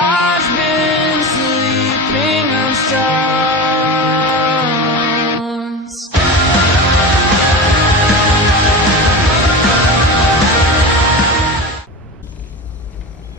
I've been sleeping on stars.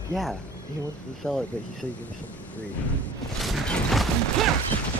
Yeah, he wants to sell it, but he said he'd give me some for free.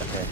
Okay.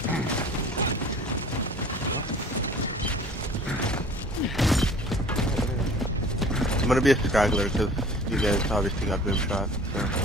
I'm gonna be a straggler because you guys obviously got boom shot. So.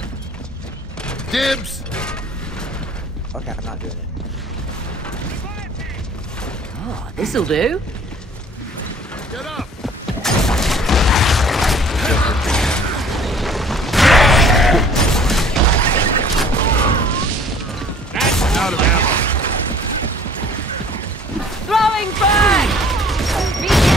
Dibs! Okay, I'm not doing it. Oh, this'll do. Get up! That's out of ammo. Throwing back!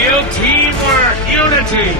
Field. Teamwork, unity.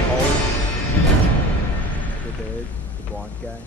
The dude, the blonde guy.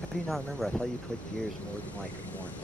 How do you not remember? I thought you played Gears more than like once.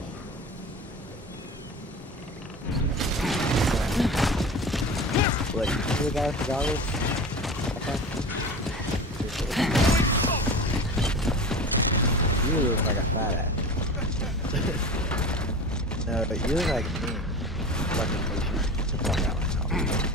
Like, you the guy with the goggles? You look like a fat ass. no, but you look like me. Fucking patient. Get the fuck out of my house.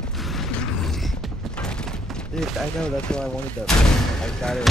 Dude, I know, that's why I wanted that. I got it.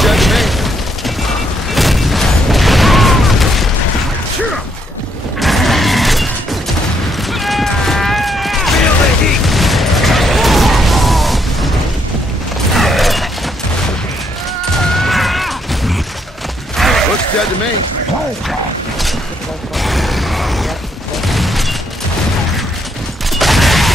Judge me. Feel the heat! Looks dead to me.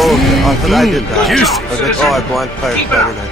Oh, okay. I thought I did that. Juicy. I was like, oh, I blind fired better than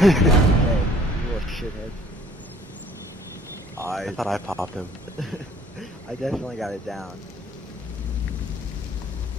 Hey, you little shithead. I thought I popped him. I definitely got it down.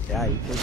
Yeah, you took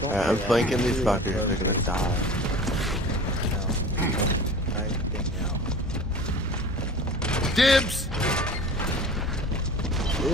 don't Alright, I'm flanking these fuckers. They're gonna die. No. Not think now. Dibs! Ew.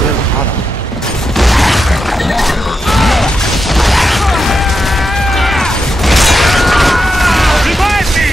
Man, hot. Revive me.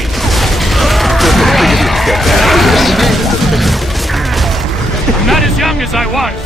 I'm not as young as I was.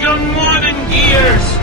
You're more than years.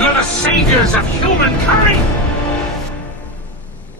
You're the saviors of humankind.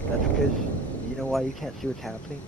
That's because you know why you can't see what's happening?